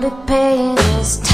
be paying this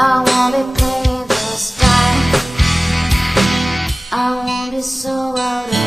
I wanna play the sky I wanna be so out